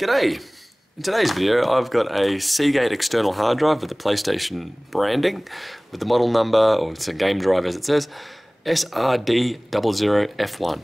G'day! In today's video I've got a Seagate external hard drive with the PlayStation branding with the model number, or it's a game drive as it says, SRD00F1.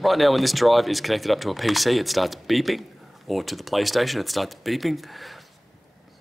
Right now when this drive is connected up to a PC it starts beeping, or to the PlayStation it starts beeping.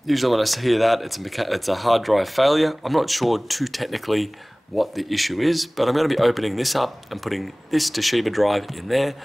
Usually when I hear that it's a, it's a hard drive failure. I'm not sure too technically what the issue is, but I'm going to be opening this up and putting this Toshiba drive in there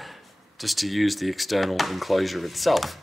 just to use the external enclosure itself.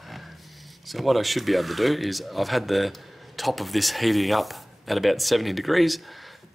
So what I should be able to do is I've had the top of this heating up at about 70 degrees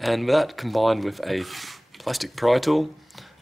and with that combined with a plastic pry tool,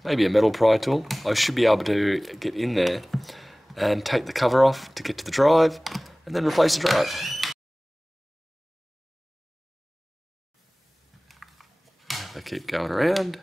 maybe a metal pry tool, I should be able to get in there and take the cover off to get to the drive and then replace the drive. I keep going around.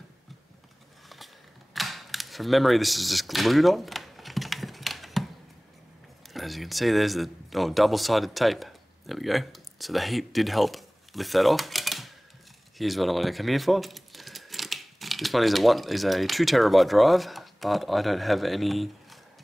From memory this is just glued on. As you can see, there's the oh, double-sided tape. There we go. So the heat did help lift that off. Here's what I want to come here for. This one is a one is a two terabyte drive, but I don't have any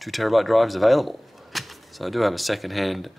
two terabyte drives available. So I do have a second-hand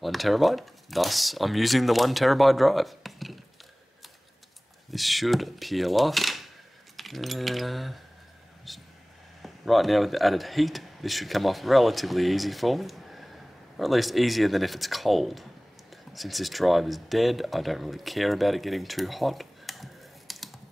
one terabyte. Thus, I'm using the one terabyte drive. This should peel off. Uh, right now with the added heat, this should come off relatively easy for me or at least easier than if it's cold. Since this drive is dead, I don't really care about it getting too hot.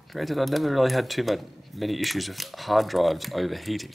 Granted, I've never really had too much, many issues with hard drives overheating.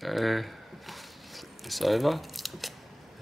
Go, flip this over,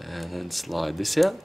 and then slide this out.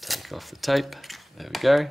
Take off the tape, there we go.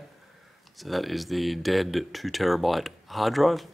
So that is the dead 2 terabyte hard drive.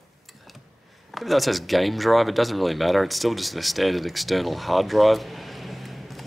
Even though it says game drive, it doesn't really matter. It's still just a standard external hard drive.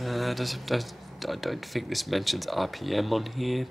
Uh, does, does, I don't think this mentions RPM on here.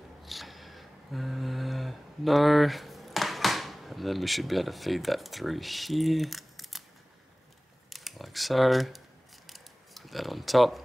Uh, no. And then we should be able to feed that through here. Like so. Put that on top.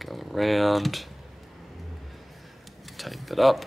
Go around. Tape it up.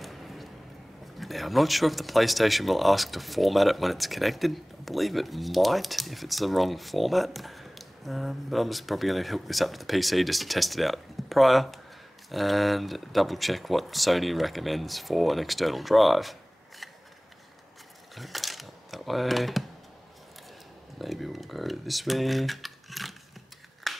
Now, I'm not sure if the PlayStation will ask to format it when it's connected. I believe it might if it's the wrong format. Um, but I'm just probably going to hook this up to the PC just to test it out prior and double check what Sony recommends for an external drive. That way. Maybe we'll go this way.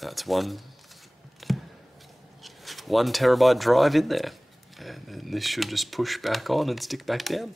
That's one one terabyte drive in there. And then this should just push back on and stick back down.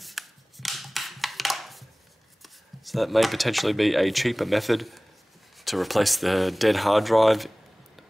That may potentially be a cheaper method to replace the dead hard drive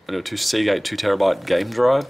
to Seagate 2 terabyte game drive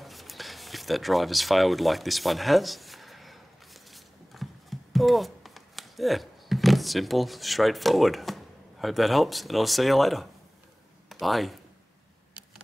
if that drive has failed like this one has. Oh, yeah, simple, straightforward. Hope that helps and I'll see you later. Bye.